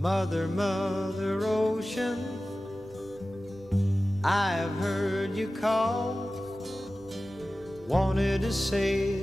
Mother, Mother Ocean, I have heard you call. Wanted to say.